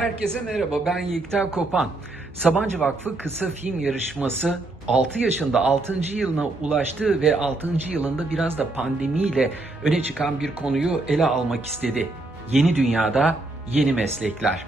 Herkese merhaba ben Yekta Kopan. Sabancı Vakfı kısa film yarışması 6 yaşında 6. yılına ulaştı ve 6. yılında biraz da pandemiyle öne çıkan bir konuyu ele almak istedi. Yeni dünyada yeni meslekler.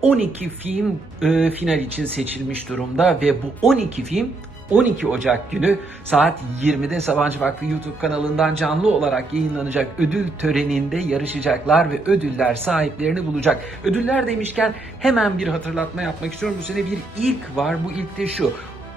12 film e, final için seçilmiş durumda ve bu 12 film 12 Ocak günü saat 20'de Sabancı Vakfı YouTube kanalından canlı olarak yayınlanacak ödül töreninde yarışacaklar ve ödüller sahiplerini bulacak. Ödüller demişken hemen bir hatırlatma yapmak istiyorum. Bu sene bir ilk var. Bu ilk de şu.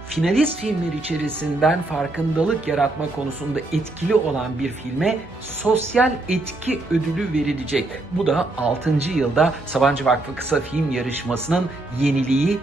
Finalist filmler içerisinden farkındalık yaratma konusunda etkili olan bir filme sosyal etki ödülü verilecek. Bu da 6. yılda Sabancı Vakfı Kısa Film Yarışması'nın yeniliği,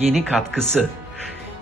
yeni katkısı.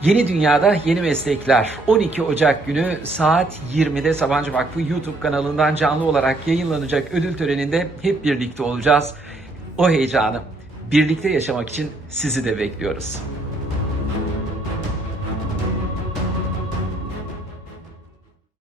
Yeni Dünyada Yeni Meslekler 12 Ocak günü saat 20'de Sabancı Vakfı YouTube kanalından canlı olarak yayınlanacak ödül töreninde hep birlikte olacağız. O heyecanı birlikte yaşamak için sizi de bekliyoruz.